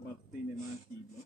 But ty nemáš jídlo?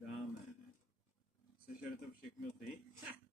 Dáme. Sežere to všechno ty?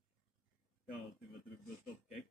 Jo, ty to byl top kek.